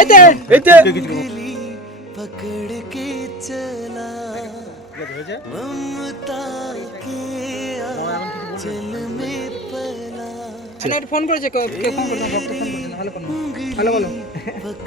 এতে এতে पकड़ के चला ममता के चल में पला একটা ফোন করেছে কে কে ফোন করেছে ডক্টর ফোন করেছে হ্যালো করো হ্যালো বলো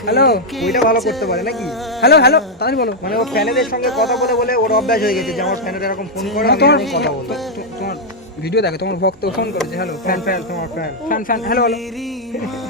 হ্যালো ওইটা ভালো করতে পারে নাকি হ্যালো হ্যালো তাড়াতাড়ি বলো মানে ও ফ্যানেদের সঙ্গে কথা বলে বলে ওর অভ্যাস হয়ে গেছে যে আমার ফ্যানেদের এরকম ফোন করে না, আমি তোমার এরকম কথা বলবো তো- তো- তোমার ভিডিও দেখে তোমার ভক্ত ফোন করেছে হ্যালো ফ্যান ফ্যান তোমার fan fan fan hello hello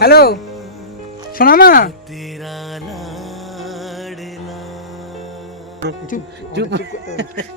hello শোনা মা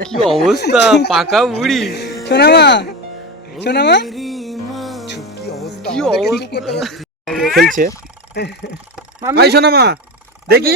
কি অবস্থা? পাকা বুড়ি। শোনা মা শোনা মা কি অবস্থা? খেলছে। মাই শোনা মা দেখি।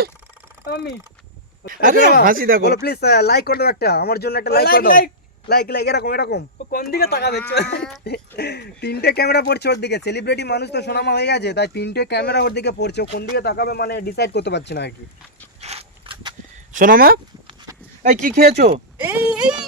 আরে হাসি দেখো। প্লিজ লাইক করে দাও একটা। আমার জন্য একটা লাইক কর দাও। লাইক লাইক এরকম এরকম। কোন দিকে তাকাবে? তিনটে ক্যামেরা পড়ছে ওর দিকে। সেলিব্রিটি মানুষ তো সোনামা হয়ে গেছে তাই তিনটে ক্যামেরা ওর দিকে পড়ছে। কোন দিকে তাকাবে মানে ডিসাইড করতে পারছে না আর কি। সোনামা? এই কি খেয়েছো? এই এই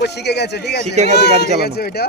ও শিখে গেছে ঠিক আছে। শিখে গেছে গাড়ি চালানো। ওইটা।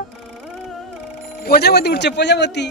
প্রজাপতি উঠছে প্রজাপতি।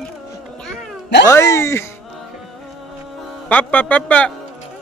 ওই পাপ্পা পাপ্পা।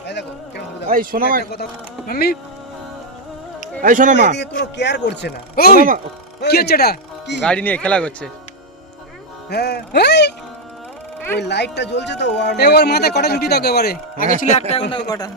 এই দেখো কেমন হবে দেখো। এই এই সোনামা এদিকে কোনো কেয়ার করছে না। ওই কি হচ্ছে এটা? গাড়ি নিয়ে খেলা করছে। হ্যাঁ। এই। ওই লাইটটা জ্বলছে তো এ মানে ওর মাথায় কটা ছুটি দাও এবারে। আগে ছিল একটা এখন দাও কটা।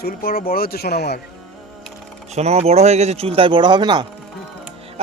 চুল পড়ো বড় হচ্ছে সোনামার। সোনামা বড় হয়ে গেছে চুল তাই বড় হবে না?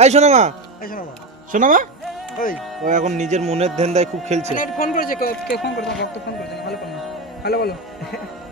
এই সোনামা। এই সোনামা। সোনামা? ওই। ও এখন নিজের মনের ধ্যানদায় খুব খেলছে। ফোন করেছে কে কে ফোন করেছে ডক্টর ফোন করেছে হ্যালো করো হ্যালো বলো।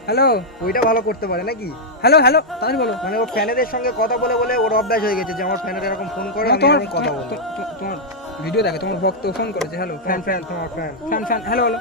হ্যালো? ওইটা ভালো করতে পারে নাকি? হ্যালো হ্যালো তাড়াতাড়ি বলো। মানে ও ফ্যানেদের সঙ্গে কথা বলে বলে ওর অভ্যাস হয়ে গেছে যে আমার ফ্যানের এরকম ফোন করে আমি তোমার এরকম কথা তো- তোমার ভিডিও দেখে তোমার ভক্ত ফোন করেছে হ্যালো ফ্যান ফ্যান। তোমার fan. Fan fan hello hello.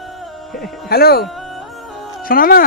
Hello শোনা মা।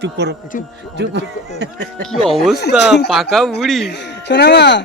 চুপ করো। চুপ চুপ। কি অবস্থা? পাকা বুড়ি। শোনা মা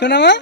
শোনা মা।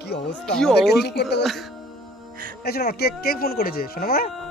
কি অবস্থা? কি আমাদেরকে অবস্থা? চুপ করতে বলছে। এই শোনো কে কে ফোন করেছে? শোনো মা।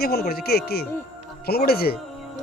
কে ফোন করেছে? কে? কে? ফোন করেছে?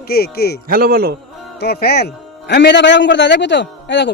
কে? কে? হ্যালো বলো। তোমার ফ্যান আমি এটা এরকম করে দাও দেখবে তো? এই দেখো।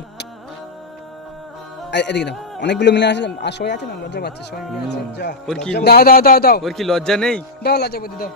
এদিকে দাও। অনেকগুলো মিলে আসলে আর সবাই আছে না? লজ্জা পাচ্ছে সবাই মিলে আছে। ওর কি- দাও দাও দাও দাও। ওর কি লজ্জা নেই? দাও লজ্জাপতি দাও।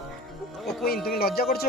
ও কুইন তুমি লজ্জা করছ?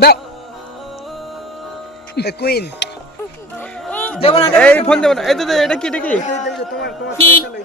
দাও। এ কুইন দেবো না এই ফোন দেবো না। এই তো এটা কি এটা কি? তোমার তোমার special এই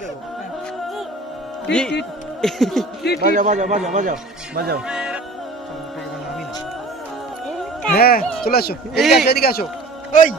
বাজাও বাজাও বাজাও বাজাও বাজাও। হ্যাঁ চলে আসো। এদিকে আসো এদিকে আসো। ওই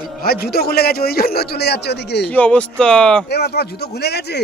ওই ভাই জুতো খুলে গেছে ওই জন্য চলে যাচ্ছে ওদিকে। কি অবস্থা? এ মা তোমার জুতো খুলে গেছে?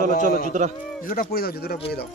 চলো চলো জুতোটা। জুতোটা পরে দাও জুতোটা পরে দাও।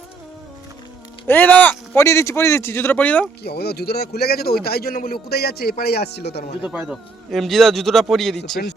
এই দাদা পরিয়ে দিচ্ছি পরিয়ে দিচ্ছি জুতোটা পরিয়ে দাও। কি অবস্থা? জুতোটা খুলে গেছে তো ওই তাই জন্য বলি কোথায় যাচ্ছে? এপারেই আসছিল তার মানে। জুতো পায়ে দাও। এমজি দা জুতোটা পরিয়ে দিচ্ছি। চলে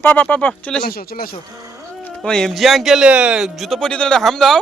চলে এসো। চলে আসো। তোমার এমজি আঙ্কেল জুতো পরিয়ে দিলে হাম দাও।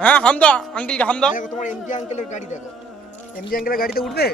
হ্যাঁ হাম দাও আঙ্কেলকে হাম দাও। দেখো তোমার এমজি আঙ্কেলের গাড়ি দেখো। এমজি আঙ্কেলের গাড়িতে উঠবে?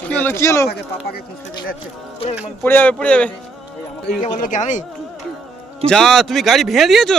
কি হলো, কি হলো? পাপাকে খুঁজতে চলে যাচ্ছে। পড়ে যাবে পড়ে যাবে বলল কি আমি? যা তুমি গাড়ি ভেঙে দিয়েছ?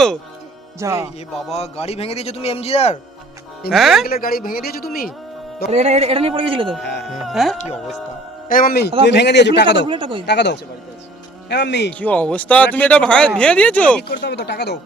যা। এ বাবা গাড়ি ভেঙে দিয়েছ তুমি এমজি দার এমজি হ্যাঁ? আঙ্কেলের গাড়ি ভেঙে দিয়েছ তুমি? এটা এটা- এটা নিয়ে পড়ে গেছিল তো? হ্যাঁ কি অবস্থা? এই মাম্মি তুমি ভেঙে দিয়েছ টাকা দাও টাকা দাও। মাম্মি কি অবস্থা? তুমি এটা ভাঙ- ভেঙে দিয়েছ? ঠিক করতে হবে তো টাকা দাও।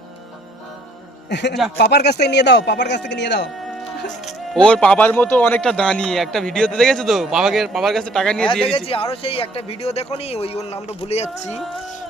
পাপার কাছ থেকে নিয়ে দাও পাপার কাছ থেকে নিয়ে দাও। ওর বাবার মতো অনেকটা দানি একটা ভিডিওতে দেখেছ তো? বাবাকে বাবার কাছে টাকা নিয়ে হ্যাঁ, দিয়ে দিয়েছি। আরও সেই একটা ভিডিও দেখোনি ওই ওর নামটা ভুলে যাচ্ছি।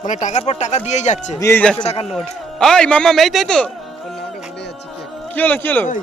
মানে টাকার পর টাকা দিয়েই যাচ্ছে দিয়েই যাচ্ছে। টাকার নোট। এই মামা মেই তাই তো। ওর নামটা ভুলে যাচ্ছি কি কি হলো কি হলো? ওই,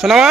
শোনা মা।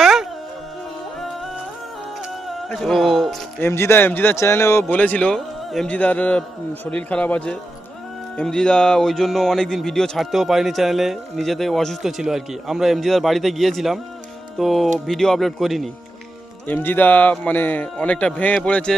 এই শোনো। ও না, এমজিদা চ্যানেলে ও বলেছিল এমজিদার শরীর খারাপ আছে। এমজিদা ওই জন্য অনেক দিন ভিডিও ছাড়তেও পারিনি চ্যানেলে নিজেতে অসুস্থ ছিল আর কি। আমরা এমজিদার বাড়িতে গিয়েছিলাম, তো ভিডিও আপলোড করিনি। এমজিদা মানে অনেকটা ভেঙে পড়েছে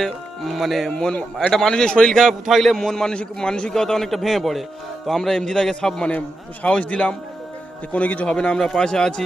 মানে মন, একটা মানুষের শরীর খারাপ থাকলে মন মানসিক, মানসিকতা অনেকটা ভেঙে পড়ে। তো আমরা এমজিদাকে সব মানে সাহস দিলাম যে কোনো কিছু হবে না, আমরা পাশে আছি।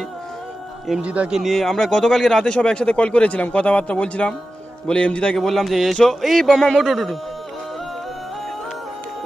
এমজিদাকে নিয়ে, আমরা গতকালকে রাতে সব একসাথে কল করেছিলাম, কথাবার্তা বলছিলাম। বলে এমজিদাকে বললাম যে, এসো, এই বামা মোটো টোটো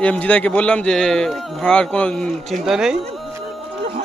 এমজিদাকে বললাম যে ভাড়ার কোনো চিন্তা নেই।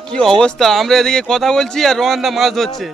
কি অবস্থা? আমরা এদিকে কথা বলছি আর রোহানদা মাছ ধরছে।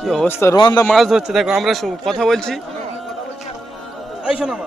কি অবস্থা? রোহানদা মাছ ধরছে দেখো আমরা সব কথা বলছি। এই শোনা মা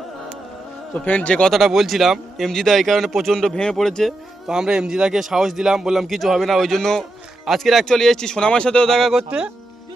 তো ফ্রেন্ড যে কথাটা বলছিলাম এমজিদা এই কারণে প্রচণ্ড ভেঙে পড়েছে তো আমরা এমজিদাকে সাহস দিলাম বললাম কিছু হবে না ওই জন্য আজকের অ্যাকচুয়ালি এসেছি সোনামার সাথেও দেখা করতে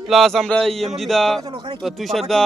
প্লাস আমরা এই এমজিদা তুষার দা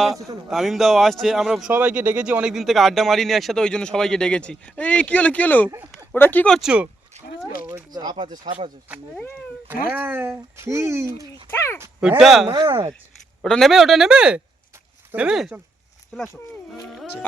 তামিম দাও আসছে আমরা সবাইকে ডেকেছি অনেক দিন থেকে আড্ডা মারিনি একসাথে ওই জন্য সবাইকে ডেকেছি। এই কি হলো কি হলো? ওটা কি করছ? হ্যাঁ? কি? ওটা? হ্যাঁ, ওটা নেবে ওটা নেবে? নেবে? চল চলে আসো।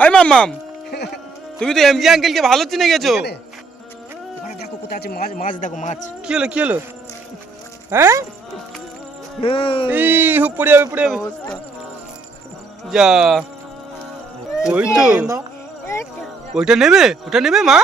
আই মাম মাম। তুমি তো এমজি আঙ্কেলকে ভালো চিনে গেছো? ওখানে দেখো কোথায় আছে মাছ মাছ দেখো মাছ। কি হলো কি হলো? হ্যাঁ? এই হুপ পড়ে যাবে পড়ে যাবে। যা। ওই তো। ওইটা নেবে? ওটা নেবে মা?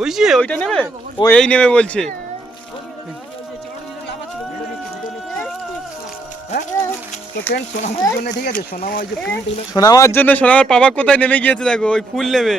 ওই যে ওইটা নেবে? ও এই নেবে বলছে। তো ফ্রেন্ড সোনামার জন্য ঠিক আছে সোনামা ওই যে ফুল সোনামার জন্য সোনামার বাবা কোথায়? নেমে গিয়েছে দেখো ওই ফুল নেবে।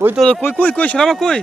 ওই তো কই কই কই সোনামা কই?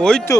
ওই তো।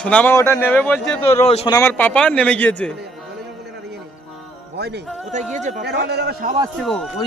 সোনামা ওটা নেবে বলছে তো রো- সোনামার পাপা নেমে গিয়েছে।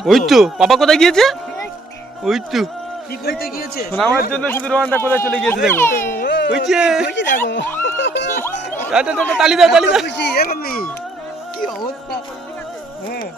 ওই তো পাপা কোথায় গিয়েছে? ওই তো। সোনামার জন্য শুধু রোহানটা কোথায় চলে গিয়েছে দেখো। ওই যে দেখো। তালি দাও তালি দাও খুশি এ কি অবস্থা? হ্যাঁ।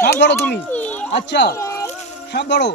সাপ ধরো তুমি। আচ্ছা সাপ ধরো।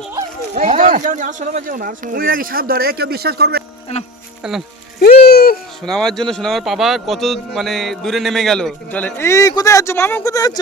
নাকি সাপ ধরে কেউ বিশ্বাস করবে। সোনামার জন্য সোনামার পাপা কত মানে দূরে নেমে গেল। চলে এই কোথায় যাচ্ছ? মামা কোথায় যাচ্ছ?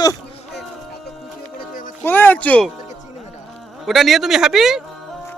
কোথায় যাচ্ছ? ওটা নিয়ে তুমি হ্যাপি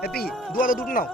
হ্যাপি দুয়ারে দুটো নাও।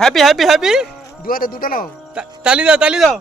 হ্যাপি হ্যাপি হ্যাপি দুয়ারে দুটো নাও। তালি দাও তালি দাও।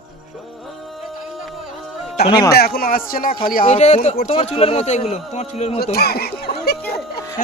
তামিমদা এখনও আসছে না খালি ফোন করছে তোমার চুলের মতো এগুলো তোমার চুলের মতো।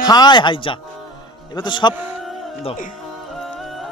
হাই হাই যা। এবার তো সব দাও।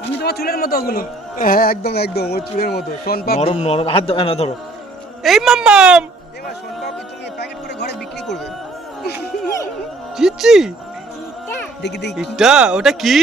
আমি তোমার চুলের মতো ওগুলো। হ্যাঁ একদম একদম ও চুলের মতো। শোন পাবি নরম নরম। হাত দাও, না ধরো। এই মাম্মাম! এবার শোন পাবি তুমি প্যাকেট করে ঘরে বিক্রি করবে। চিচ্ছি দেখি দেখি। এটা ওটা কি?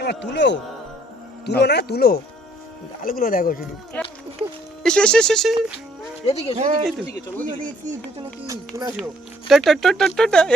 এবার তুলো। তুলো না তুলো। গালগুলো দেখো শুধু। এসো।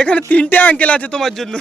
এখানে তিনটে আঙ্কেল আছে তোমার জন্য।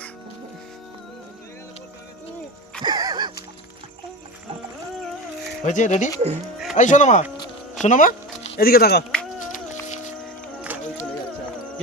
হয়েছে রেডি এই শোনো মা শোনো মা এদিকে তাকা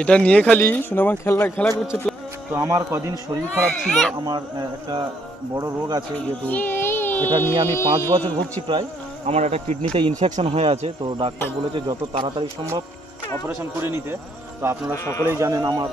এটা নিয়ে খালি সোনামা খেলা খেলা করছে। তো আমার কদিন শরীর খারাপ ছিল আমার একটা বড় রোগ আছে যেহেতু এটা নিয়ে আমি পাঁচ বছর ভুগছি প্রায়। আমার একটা কিডনিতে ইনফেকশন হয়ে আছে তো ডাক্তার বলেছে যত তাড়াতাড়ি সম্ভব অপারেশন করে নিতে। তো আপনারা সকলেই জানেন আমার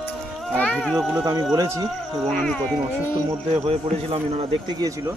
ভিডিওগুলোতে আমি বলেছি এবং আমি কদিন অসুস্থর মধ্যে হয়ে পড়েছিলাম এনারা দেখতে গিয়েছিল।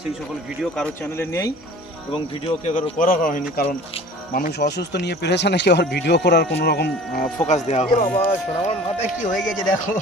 সেই সকল ভিডিও কারোর চ্যানেলে নেই এবং ভিডিও কেউ কারও করা হয়নি কারণ মানুষ অসুস্থ নিয়ে পেরেছে নাকি আর ভিডিও করার কোনো রকম ফোকাস দেওয়া হয় কি হয়ে গেছে দেখো?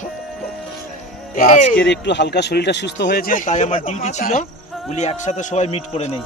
তো আজকের একটু হালকা শরীরটা সুস্থ হয়েছে তাই আমার ডিউটি ছিল বলি একসাথে সবাই মিট করে নেই।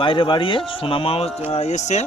বাইরে বাড়িয়ে সোনামাও এসছে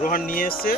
রোহান নিয়ে এসছে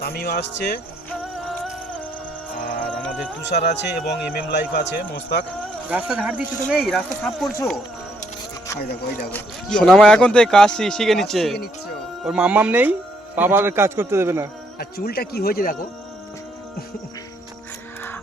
তামিও আসছে আর আমাদের তুষার আছে এবং এম এম লাইফ আছে মোস্তাক। রাস্তা ধার দিচ্ছ তুমি? এই রাস্তা সাফ করছ? ওই দেখো ওই দেখো সোনামা এখন থেকে কাজ শিখে নিচ্ছে। শিখে নিচ্ছে ও। ওর মাম্মাম নেই বাবার কাজ করতে দেবে না। আর চুলটা কি হয়েছে দেখো?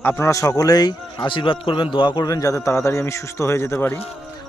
আপনারা সকলেই আশীর্বাদ করবেন দোয়া করবেন যাতে তাড়াতাড়ি আমি সুস্থ হয়ে যেতে পারি।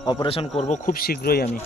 অপারেশন করব খুব শীঘ্রই আমি।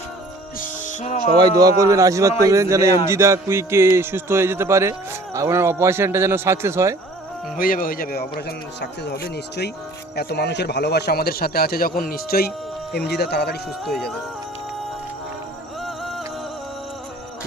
সবাই দোয়া করবেন আশীর্বাদ করবেন যেন এমজিদা কুইকে সুস্থ হয়ে যেতে পারে। আর ওনার অপারেশনটা যেন সাকসেস হয়। হয়ে যাবে হয়ে যাবে। অপারেশন সাকসেস হবে নিশ্চয়ই। এত মানুষের ভালোবাসা আমাদের সাথে আছে যখন নিশ্চয়ই এমজিদা তাড়াতাড়ি সুস্থ হয়ে যাবে।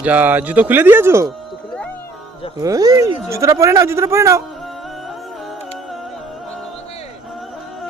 যা জুতো খুলে দিয়েছ? ওই, জুতোটা পরে নাও জুতোটা পরে নাও।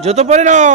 জুতো পরে নাও।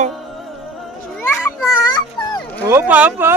ও বাবা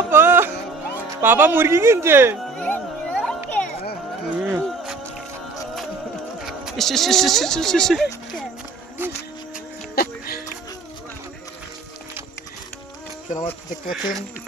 পাপা মুরগি কিনছে।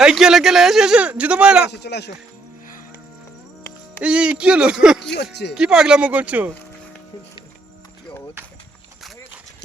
এই কি হলো গেলে এসে এসে জুতো পরে না আসো, চলে আসো। এই এই, কি হলো? কি হচ্ছে? কি পাগলামো করছ?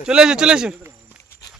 চলে এসো চলে এসো।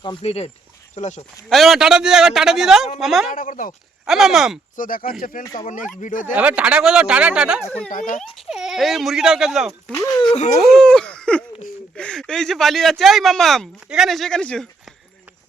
কমপ্লিটেড চলে আসো আমার টাটা দিয়ে দাও একবার টাটা দিয়ে দাও মামা টাটা করে দাও এই মামাম তো দেখা হচ্ছে ফ্রেন্ডস আবার নেক্সট ভিডিওতে এবার টাটা করে দাও টাটা টাটা এখন টাটা এই মুরগিটাও কাছে দাও এই যে পালিয়ে যাচ্ছে এই মামাম এখানে এসো এখানে এসো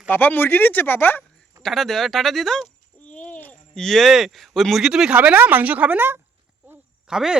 পাপা মুরগি দিচ্ছে পাপা টাটা দে টাটা দিয়ে দাও ইয়ে ওই মুরগি তুমি খাবে না মাংস খাবে না খাবে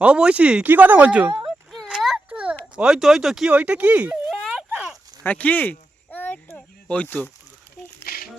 ও বলছি কি কথা বলছো ওই তো ওই তো কি ওইটা কি হ্যাঁ কি? ওই তো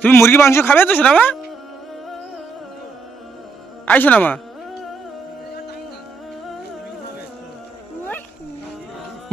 তুমি মুরগি মাংস খাবে তো সোনামা? আই সোনামা।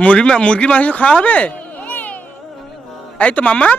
মুরগি মুরগির মাংস খাওয়া হবে? এই তো মামাম।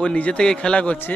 ও নিজে থেকে খেলা করছে।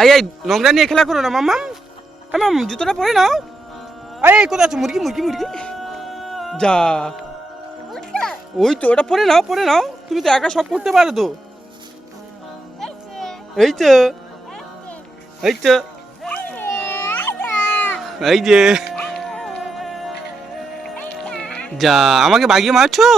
এই এই নোংরা নিয়ে খেলা করো না মামাম। হ্যাঁ মাম জুতোটা পরে নাও। এই এই কোথায় আছো? মুরগি মুরগি মুরগি। যা। ওই তো, ওটা পরে নাও পরে নাও। তুমি তো একা সব করতে পারো তো। এই তো এই তো। এই যে। যা, আমাকে বাগিয়ে মারছো।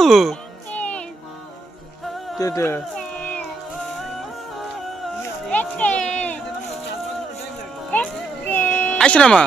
এই সোনামা।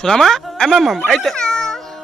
সোনামা? এই মামাম এই তো।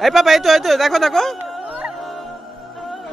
এই পাপা, এই তো এই তো, দেখো দেখো।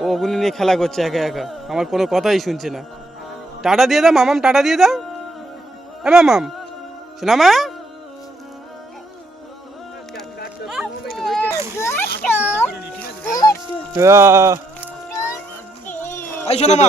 ও ওগুলি নিয়ে খেলা করছে একা একা। আমার কোনো কথাই শুনছে না। টাটা দিয়ে দাও মামাম টাটা দিয়ে দাও। এ মামাম সোনামা এই শোনো মা।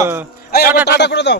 এই একবার টাটা করে দাও।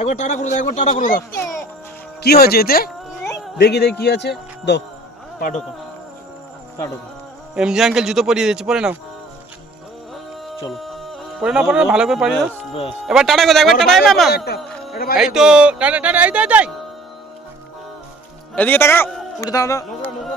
একবার টাটা করে দাও একবার টাটা করে দাও। কি হয়েছে এতে? দেখি দেখি কি আছে। দাও পা ঢোকা পা এমজি আঙ্কেল জুতো পরিয়ে দিচ্ছে পরে নাও। নাও পরে নাও, ভালো করে দাও ব্যাস। এবার টাটা করে দাও, একবার টাটা বাইরে এই তো টাটা টাটা এই তো এই তো, এই। এদিকে তাকাও। উঠে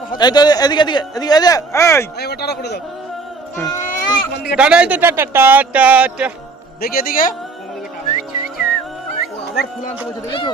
হাত- এই তো এদিকে এদিকে এদিকে এদিকে এই এই, একবার টাটা করে দাও। টাটা এই তো টাটা টাটা টাটা। দেখি এদিকে। ও আবার ফুল আনতে বলছে দেখেছ?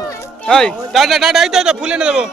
এই টাটা টাটা তো এই তো ফুল এনে দেবো।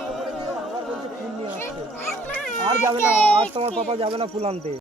আর যাবে না আর তোমার পাপা যাবে না ফুল আনতে।